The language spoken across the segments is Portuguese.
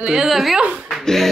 Beleza, viu?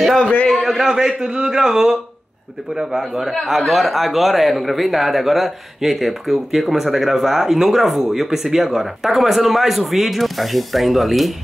Gravei, eu gravei, tudo não gravou. Vou ter que gravar agora. Agora, agora é, não gravei nada. Agora, gente, é porque eu tinha começado a gravar e não gravou. E eu percebi agora. Tá começando mais um vídeo. A gente tá indo ali.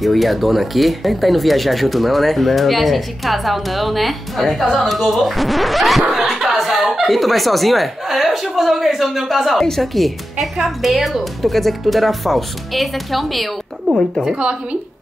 Eu e a dona aqui. A gente tá indo viajar junto não, né? Não, Viagem de casal não, né? Não é de casal não, que eu vou. Não é de casal. E tu vai sozinho, é? É, deixa eu fazer o que se eu não tenho casal. É isso aqui. É cabelo. Então quer dizer que tudo era falso. Esse aqui é o meu. Tá bom, então. Você coloca em mim?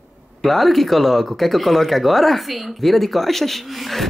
Claro que coloco. Quer que eu coloque agora? Sim. Vira de costas.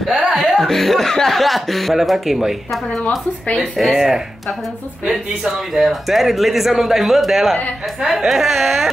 Pera aí. Vai levar quem, mãe? Tá fazendo maior suspense, É. Tá fazendo suspense. Letícia é o nome dela. Sério, Letícia é o nome da irmã dela. É sério? É.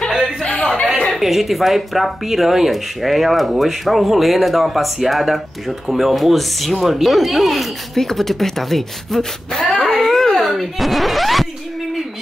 É Letícia do Nordeste. A gente vai pra Piranhas, é em Alagoas. Dar um rolê, né? Dar uma passeada. Junto com o meu amorzinho ali. Vem que eu vou te apertar, vem. Pera aí, meu. Mimimi,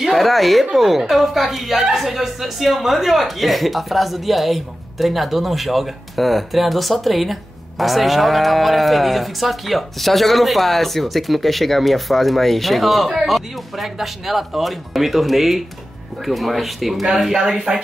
mimimi, ó. Pera aí, pô. Eu vou ficar aqui, aí vocês dois se amando e eu aqui, é. A frase do dia é, irmão. Treinador não joga. Ah. Treinador só treina. Você Ah. joga, namora é feliz. Eu fico só aqui, ó. Só jogando Treinando. fácil. Você que não quer chegar à minha fase, mas Né? chegou. Ó, ó, o prego da chinela tora, irmão. Eu me tornei o que eu mais temia. O cara que faz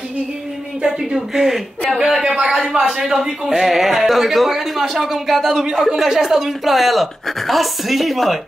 tá tudo bem. O cara quer pagar de machão e dormir com o É, é, Ela dorme quer pagar de machão como o cara tá dormindo. Olha como a Jéssica tá dormindo pra ela. Assim, mãe.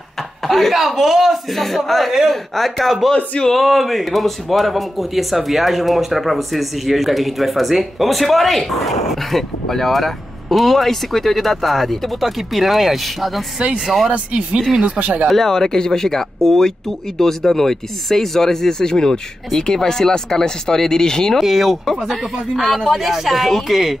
Acabou-se, só sobrou eu. Acabou-se o homem! Vamos embora, vamos curtir essa viagem. Eu vou mostrar pra vocês esses dias o que, é que a gente vai fazer. Vamos embora, hein? Olha a hora. 1h58 da tarde. Tu botou aqui piranhas. Tá dando 6 horas e 20 minutos pra chegar. Olha a hora que a gente vai chegar. 8 e 12 da noite. 6 horas e 16 minutos. E quem vai se lascar nessa história dirigindo? Eu. Vou fazer o que eu faço de melhor Ah, na pode viagem. deixar, hein? O quê?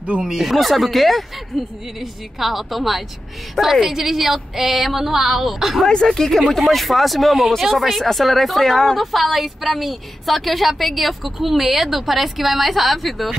Dormir. Tu não sabe o quê? Dirigir carro automático. Só Peraí. sei dirigir é, manual. Mas aqui que é muito mais fácil, meu amor. Você Eu só vai acelerar e Todo frear. mundo fala isso pra mim. Só que eu já peguei, eu fico com medo, parece que vai mais rápido.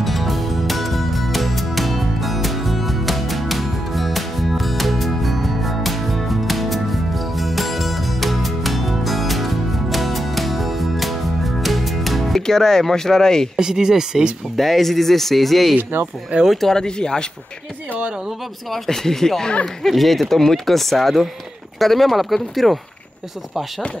Que hora é? Mostrar aí. Esse 16, pô. 10 e 16. E aí? Não, pô. É 8 horas de viagem, pô. 15 horas. Não vai psicológico 15 horas. Gente, eu tô muito cansado. Cadê minha mala? Por que não tirou? Eu sou despachante? é?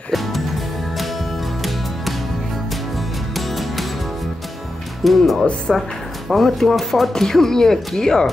Nossa, ó, tem uma fotinha minha aqui, ó.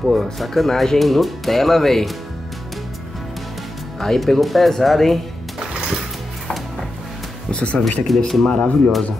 Pô, sacanagem, hein? Nutella, velho. Aí pegou pesado, hein? Nossa, essa vista aqui deve ser maravilhosa.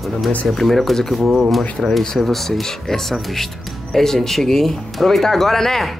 Quando amanhecer, a primeira coisa que eu vou mostrar isso a vocês. Essa vista. É, gente, cheguei. Aproveitar agora, né?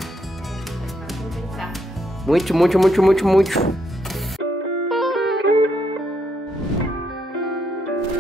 Muito, muito, muito, muito, muito.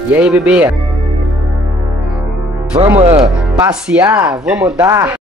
E aí, bebê? Vamos passear? Vamos dar?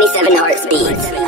Twenty-seven hearts beats.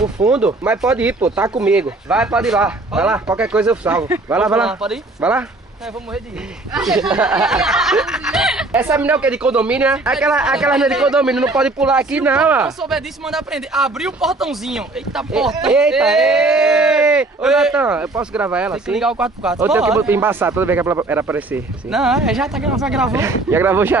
Fundo? Mas pode ir, pô, tá comigo. Vai, pode ir lá. Vai lá, qualquer coisa eu salvo. Vai lá, vai lá. Pode ir? Vai lá. Eu vou morrer de rir. Essa menina é o que? De condomínio, né? Aquela, aquela menina de condomínio não pode pular aqui, não, Se ó. eu souber disso, manda prender. Abrir o portãozinho. Eita, portão. Eita, ei! Ô. Natan, eu posso gravar ela Tem que assim? ligar o 4x4. Ou tenho que embaçar toda vez que ela era aparecer? assim? Não, é, já tá gravando, já gravou. Já gravou, já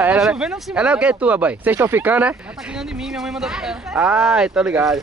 era, Tá né? não se Ela é o que tua, boy? Vocês estão ficando, né? Já tá cuidando de mim, minha mãe mandou pra ela. Ai, tô ligado.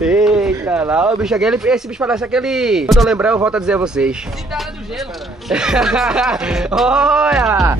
Eita lá, o bicho aqui, ele- esse bicho parece aquele. Quando eu lembrar, eu volto a dizer a vocês. Cidade do gelo. Olha!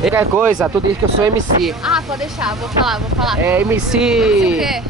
Qualquer coisa, tu diz que eu sou MC. Ah, pode deixar, vou falar, vou falar. É Não sei o MC. quê.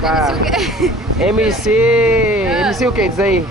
Cara, MC. MC o que? Diz aí.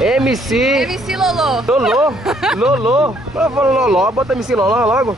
MC. MC Lolô. Lolô. Lolô. Eu falo Loló, bota MC Loló logo.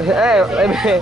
É, é.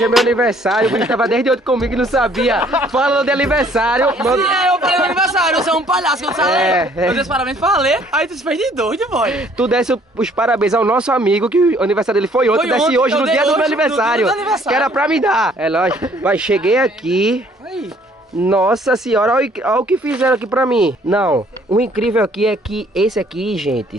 Hoje é meu aniversário, o bicho tava desde ontem comigo e não sabia. Falando de aniversário. mano- É, eu falei no aniversário, você é um palhaço que eu não sabe. É, é. Eu dei os parabéns pra ler, aí tu se fez de doido, boy. Tu desse os parabéns ao nosso amigo, que o aniversário dele foi ontem, Foi tu desce ontem, hoje no dia do meu hoje, no dia do aniversário. aniversário. Que era pra me dar. É lógico. Vai, cheguei aqui. Aí. Nossa senhora, olha, o inc- olha o que fizeram aqui pra mim. Não, o incrível aqui é que esse aqui, gente,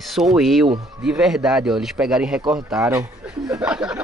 sou eu. De verdade, ó. Eles pegaram e recortaram.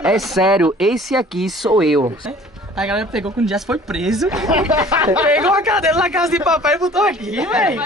É sério, esse aqui sou eu. A galera pegou quando o Jess foi preso. pegou a cadeira na casa de papai e botou aqui, velho.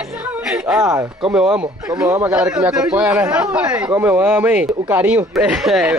Ah, como eu amo. Como eu amo a galera que me acompanha, né? Como eu amo, hein? O carinho. É,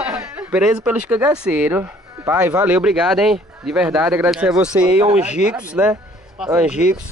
preso pelos cangaceiros. Pai, valeu, obrigado, hein? De verdade, agradecer a você aí, Angicos, né? Angicos,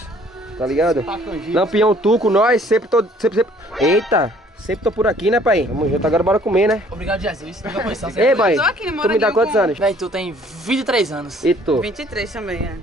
tá ligado? Lampião Tuco, nós, sempre tô. Sempre, sempre... Eita! Sempre tô por aqui, né, pai? Tamo junto, agora bora comer, né? Obrigado, Jesus. Nunca só. Ei, pai, aqui, moro tu me dá quantos com- anos? Véi, tu tem 23 anos. E tu? 23 também, é.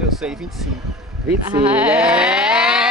Eu sei, 25. 25. É.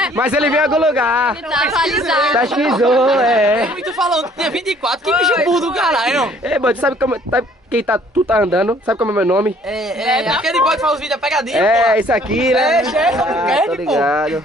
Mas ele veio em algum lugar. Tá atualizado. Pesquisou, é. E tu falou que tinha 24, que bicho burro do caralho. Ei, mano, sabe como. Sabe quem tá, tu tá andando? Sabe como é meu nome? É, é, aquele boy que faz os vídeos é pegadinha, É, isso aqui, né? É, chefe, Ah, Albuquerque, tô pô. ligado.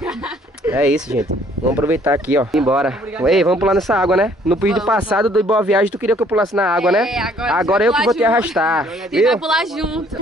É isso, gente. Vamos aproveitar aqui, ó. Embora. Ei, vamos pular nessa água, né? No vídeo passado do Boa Viagem, tu queria que eu pulasse na água, né? É, agora a gente vai eu que vou te junto. arrastar. A gente vai pular junto.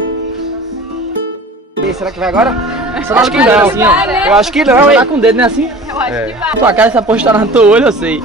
Ei, será que vai agora? Eu acho que não, assim, ó. Eu acho que não, Vai hein? com o dedo, né, assim? Eu acho que vai. Tua cara, essa porra tá no teu olho, eu sei.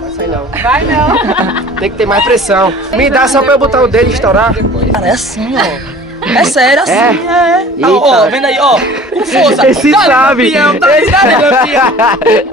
Vai sair não. Vai não. Tem que ter mais pressão. Me dá só pra eu botar o dedo e estourar. Cara, é assim, ó. É sério, assim, É? é. Ó, ó, Eita. vendo aí, ó. Com força. Esse Dale, sabe. Lampião, dale, dale, Lampião.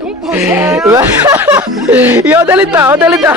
Com força. e onde ele tá? Onde ele tá?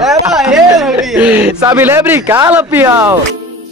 Era ele, Lampião. Sabe nem brincar, Lampião?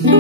Viva!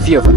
Viva!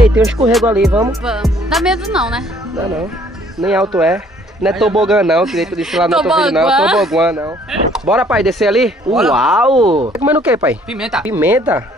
Ei, tem um escorrego ali, vamos? Vamos. Dá medo não, né? Não, não. Nem alto é. Não é tobogã não, que nem tu disse lá no outro vídeo não. Toboguã não. Bora, pai, descer ali? Bora. Uau! Tá comendo o que, pai? Pimenta. Pimenta?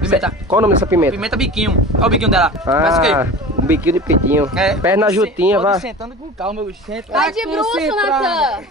Pimenta. Qual o nome dessa pimenta? Pimenta biquinho. Olha o biquinho dela. Parece o quê? Ah, um biquinho de pitinho. É. Perna jutinha, vá. sentando com calma, meu centro. Vai de bruxo, Natan.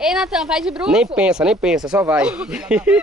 Ei, Natan, vai de bruxo. Nem pensa, nem pensa, só vai.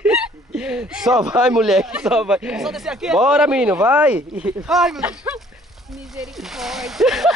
só vai, moleque, só vai. Só descer aqui. Bora, menino, vai. Ai, meu Deus. Misericórdia.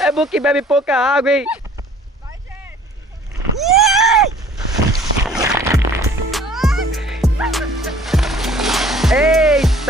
É bom que bebe pouca água, hein?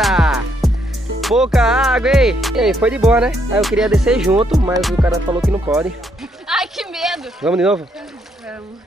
Eita! Pouca água, hein? E aí, foi de boa, né? Aí eu queria descer junto, mas o cara falou que não pode. Ai, que medo. Vamos de novo?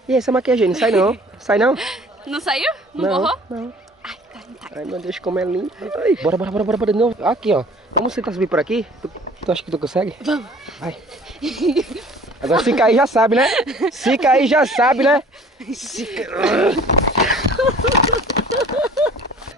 E aí, essa maquiagem não sai não? Sai não? Não saiu? Não, borrou? Não. Ai, tá, tá. Ai, meu Deus, como é lindo. Ai, bora, bora, bora, bora, bora de novo. Aqui, ó. Vamos tentar subir por aqui? Tu, tu acha que tu consegue? Vamos. Vai. Agora se cair já sabe, né? Se cair já sabe, né? Se...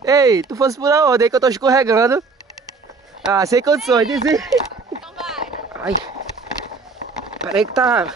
Ei, tu fosse por onde aí que eu tô escorregando? Ah, sem condições. Então vai. Ai. Peraí que tá.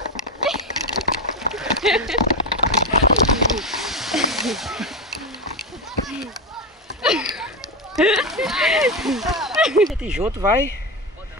Gente, junto, vai.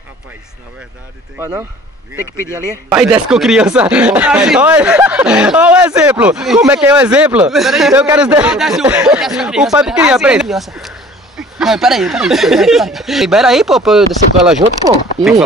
Rapaz, na verdade tem Pode não? Tem que pedir ali? Vai, desce com criança. Assim. Olha, olha o exemplo. Como é que é o exemplo? Eu quero... O pai queria, Assim, peraí. criança. Não, peraí, peraí, peraí, peraí. Libera aí, pô, pra eu descer com ela junto, pô. E aí?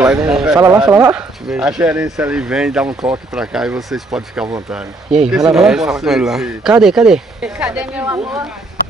Fala lá, fala lá. A gerência ali vem, dá um coque pra cá e vocês podem ficar à vontade. E aí, vai lá, vai lá. Cadê, cadê? Cadê meu amor?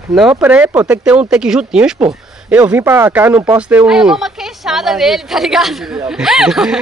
Não, peraí, pô, tem que ter um, tem que ir juntinhos, pô. Eu vim pra cá, não posso ter um... nele, tá ligado?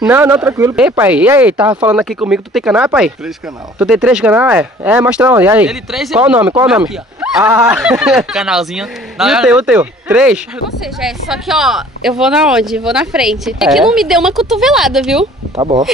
não, não, tranquilo. Ei, pai, e aí, tava falando aqui comigo, tu tem canal, pai? Três canal. Tu tem três canais, é? É, mostra onde, e aí? Ele três, Qual o nome, qual o nome? aqui, Ah, Canalzinho. e o teu, o teu? Três? Não sei, Jess, só que ó, eu vou na onde? Vou na frente. É, É? que não me deu uma cotovelada, viu? Tá bom.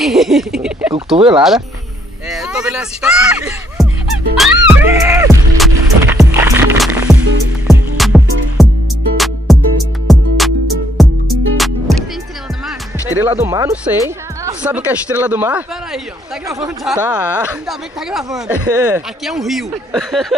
Cotovelada. É, eu tô vendo essa história. Estrela do mar, não sei. Sabe o que é estrela do mar? Pera aí, ó. Tá gravando já. Tá. Ainda bem que tá gravando. Aqui é um rio.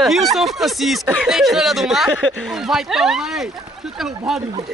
Rio São Francisco. Tem estrela do mar? Não vai tomar, hein? Eu derrubado, irmão.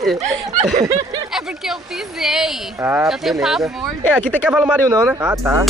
É porque eu pisei. Ah, eu tenho beleza. pavor. É, aqui tem cavalo marinho não, né? Ah, tá.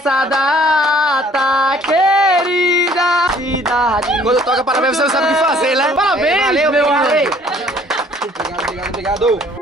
Nessa data querida cidade. Quando toca parabéns, você não sabe o que fazer, né? Parabéns, valeu, meu amigo. Obrigado, obrigado, obrigado.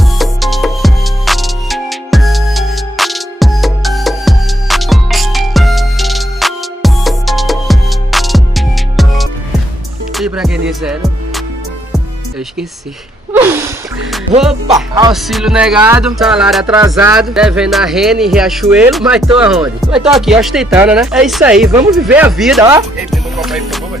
Opa! Auxílio negado, salário atrasado, devendo a Rene e Riachuelo, mas tô aonde? Mas tô aqui, ostentando, né? É isso aí, vamos viver a vida, ó. Ei, tem um copo aí, por favor.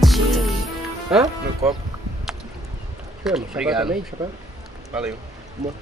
Hã? Meu copo. Chama, Obrigado. também, chapéu? Valeu. Boa.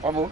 Por favor.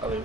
Valeu.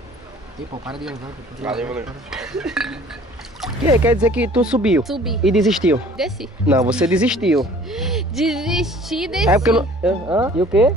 Ih, pô, para de levar. Valeu, valeu. Que quer dizer que tu subiu Subi. e desistiu? Desci. Não, você desistiu. Desisti, desci. É porque eu não. Hã? E o quê?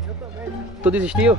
Tu desistiu?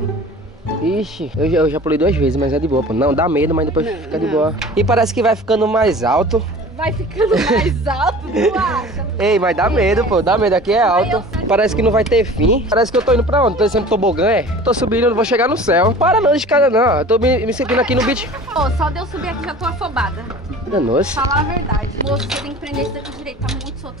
Ixi, eu já, eu já pulei duas vezes, mas é de boa, pô. Não, dá medo, mas depois fica de boa. E parece que vai ficando mais alto. Vai ficando mais alto, tu acha? Ei, mas dá medo, pô. Dá medo, aqui é alto. Parece que não vai ter fim. Parece que eu tô indo pra onde? Tô descendo tobogã, é? Tô subindo, não vou chegar no céu. Para não de escada, não. Eu tô me, me sentindo aqui no beat. Pô, só de eu subir aqui já tô afobada. Danou-se. Falar a verdade. Moço, você tem que prender isso daqui direito, tá muito solto.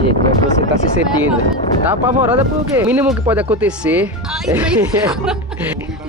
E aí, como é que você tá se sentindo? Tá apavorada por quê? O mínimo que pode acontecer. Ai,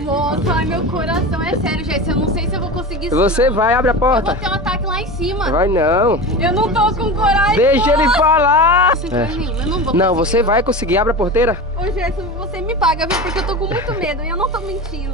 Moço, ai, meu coração. É sério, Jéssica, eu não sei se eu vou conseguir Você vai, abre a Eu vou porta. ter um ataque lá em cima. Vai não. Eu não tô com coragem. Deixa ele falar. Sem É. nenhuma, eu não vou Não, você vai conseguir. Abre a porteira. Ô, Gerson, você me paga, viu? Porque eu tô com muito medo e eu não tô mentindo.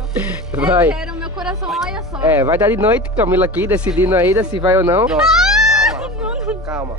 Vai. É sério, meu coração, olha só. É, vai dar de noite, Camila aqui, decidindo ainda se vai ou não. Não, não, Calma.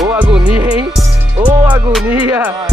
Ô agonia, hein? Ô agonia!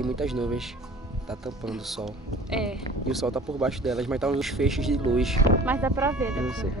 Tem muitas nuvens. Tá tampando o sol. É, E o sol tá por baixo delas, mas tá uns feixes de luz. mas dá pra ver, dá pra ver.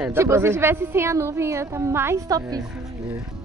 É, dá Se pra você ver. tivesse sem a nuvem, ia estar mais topíssimo. É.